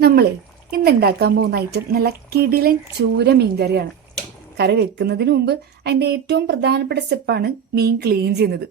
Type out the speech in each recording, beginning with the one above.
നമ്മളെ ഇന്ന് ഉണ്ടാക്കാൻ പോകുന്ന ഐറ്റം നല്ല കിടിലൻ ചൂര മീൻ കറിയാണ് കറി വെക്കുന്നതിന് മുമ്പ് അതിന്റെ ഏറ്റവും പ്രധാനപ്പെട്ട സ്റ്റെപ്പാണ് മീൻ ക്ലീൻ ചെയ്യുന്നത്.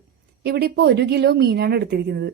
ഇവിടെ ഇപ്പോൾ ഒരു കിലോ മീനാണ് എടുത്തിരിക്കുന്നത്.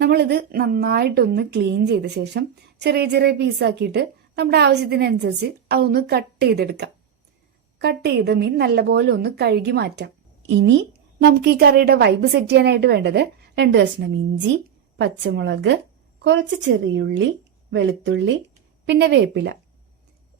നമ്മളിത് നന്നായിട്ടൊന്ന് ക്ലീൻ ചെയ്ത ശേഷം ചെറിയ ചെറിയ പീസാക്കിയിട്ട് നമ്മുടെ ആവശ്യത്തിനനുസരിച്ച് അതൊന്ന് കട്ട് ചെയ്തെടുക്കാം. കട്ട് ചെയ്ത മീൻ നല്ലപോലെ ഒന്ന് കഴുകി മാറ്റാം. ഇനി നമുക്ക് ഈ കറിയുടെ വൈബ് സെറ്റ് ചെയ്യാനായിട്ട് വേണ്ടത് രണ്ട് കഷ്ണം ഇഞ്ചി പച്ചമുളക് കുറച്ച് ചെറിയുള്ളി വെളുത്തുള്ളി പിന്നെ വേപ്പില.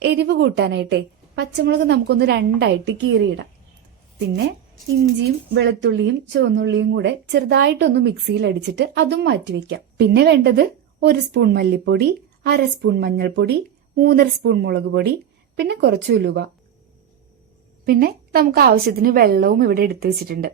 എരിവ് കൂട്ടാനായിട്ടേ പച്ചമുളക് നമുക്കൊന്ന് രണ്ടായിട്ട് കീറിയിടാം. പിന്നെ ഇഞ്ചിയും വെളുത്തുള്ളിയും ചുവന്നുള്ളിയും കൂടെ ചെറുതായിട്ടൊന്ന് മിക്സിയിൽ അടിച്ചിട്ട് അതും മാറ്റിവെക്കാം പിന്നെ വേണ്ടത് ഒരു സ്പൂൺ മല്ലിപ്പൊടി അര സ്പൂൺ മഞ്ഞൾപ്പൊടി മൂന്നര സ്പൂൺ മുളക് പൊടി പിന്നെ കുറച്ച് ഉലുവ. പിന്നെ നമുക്ക് ആവശ്യത്തിന് വെള്ളവും ഇവിടെ എടുത്തു വെച്ചിട്ടുണ്ട്.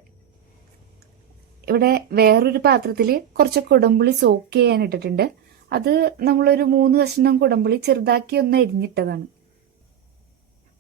ഇവിടെ വേറൊരു പാത്രത്തിൽ കുറച്ച് കുടംപുളി സോക്ക് ചെയ്യാൻ ഇട്ടിട്ടുണ്ട്. അത് നമ്മളൊരു മൂന്ന് കഷ്ണം കുടമ്പുളി ചെറുതാക്കി ഒന്ന് എരിഞ്ഞിട്ടതാണ്.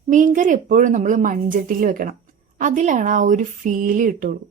മീൻകറി എപ്പോഴും നമ്മൾ മൺചട്ടിയിൽ വെക്കണം. അതിലാണ് ആ ഒരു ഫീൽ കിട്ടുള്ളൂ.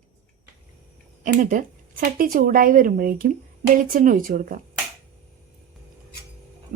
എന്നിട്ട് ചട്ടി ചൂടായി വരുമ്പോഴേക്കും വെളിച്ചെണ്ണ ഒഴിച്ചു കൊടുക്കാം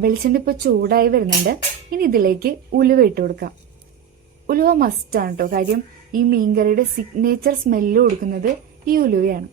വെളിച്ചെണ്ണ ഇപ്പോൾ ചൂടായി വരുന്നുണ്ട്. ഇനി ഇതിലേക്ക് ഉലുവ ഇട്ട് കൊടുക്കാം ഉലുവ മസ്റ്റാണ് കേട്ടോ കാര്യം ഈ മീൻകറിയുടെ സിഗ്നേച്ചർ സ്മെല്ല് കൊടുക്കുന്നത് ഈ ഉലുവയാണ്.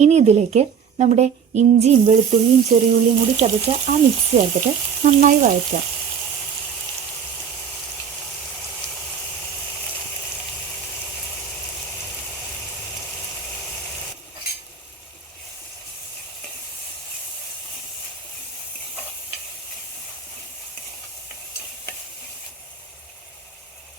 ഇനി ഇതിലേക്ക് നമ്മുടെ ഇഞ്ചിയും വെളുത്തുള്ളിയും ചെറിയുള്ളിയും കൂടി ചതച്ച ആ മിക്സ് ചേർത്തിട്ട് നന്നായി വഴറ്റാം.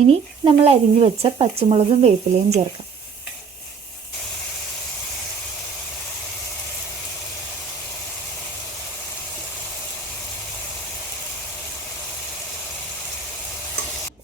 ഇനി നമ്മൾ അരിഞ്ഞു വെച്ച പച്ചമുളകും വേപ്പിലയും ചേർക്കാം.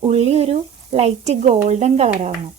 ഉള്ളി ഒരു ലൈറ്റ് ഗോൾഡൻ കളറാവണം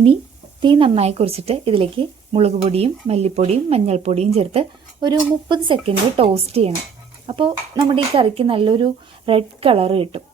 ഇനി തീ നന്നായി കുറിച്ചിട്ട് ഇതിലേക്ക് മുളക് പൊടിയും മല്ലിപ്പൊടിയും മഞ്ഞൾപ്പൊടിയും ചേർത്ത് ഒരു മുപ്പത് സെക്കൻഡ് ടോസ്റ്റ് ചെയ്യണം. അപ്പോൾ നമ്മുടെ ഈ കറിക്ക് നല്ലൊരു റെഡ് കളർ കിട്ടും.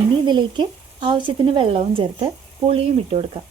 ഇനി ഇതിലേക്ക് ആവശ്യത്തിന് വെള്ളവും ചേർത്ത് പുളിയും ഇട്ട് കൊടുക്കാം.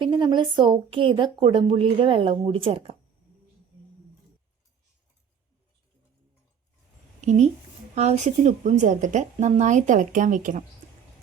പിന്നെ നമ്മൾ സോക്ക് ചെയ്ത കുടംപുള്ളിയുടെ വെള്ളവും കൂടി ചേർക്കാം. ഇനി ആവശ്യത്തിന് ഉപ്പും ചേർത്തിട്ട് നന്നായി തിളയ്ക്കാൻ വെക്കണം.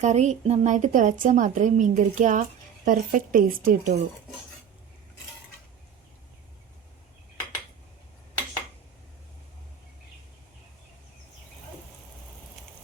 കറി നന്നായിട്ട് തിളച്ചാൽ മാത്രമേ മീൻകറിക്ക് ആ പെർഫെക്റ്റ് ടേസ്റ്റ് കിട്ടുള്ളൂ.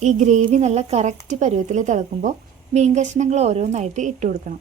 ഈ ഗ്രേവി നല്ല കറക്റ്റ് പരുവത്തിൽ തിളക്കുമ്പോൾ മീൻ കഷ്ണങ്ങൾ ഓരോന്നായിട്ട് ഇട്ട് കൊടുക്കണം.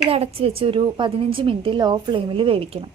ഇത് അടച്ചു വെച്ച് ഒരു പതിനഞ്ച് മിനിറ്റ് ലോ ഫ്ലെയിമിൽ വേവിക്കണം.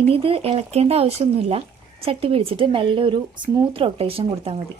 ഇനി ഇത് ഇളക്കേണ്ട ആവശ്യമൊന്നുമില്ല. ചട്ടി പിടിച്ചിട്ട് മെല്ലെ ഒരു സ്മൂത്ത് റൊട്ടേഷൻ കൊടുത്താൽ മതി.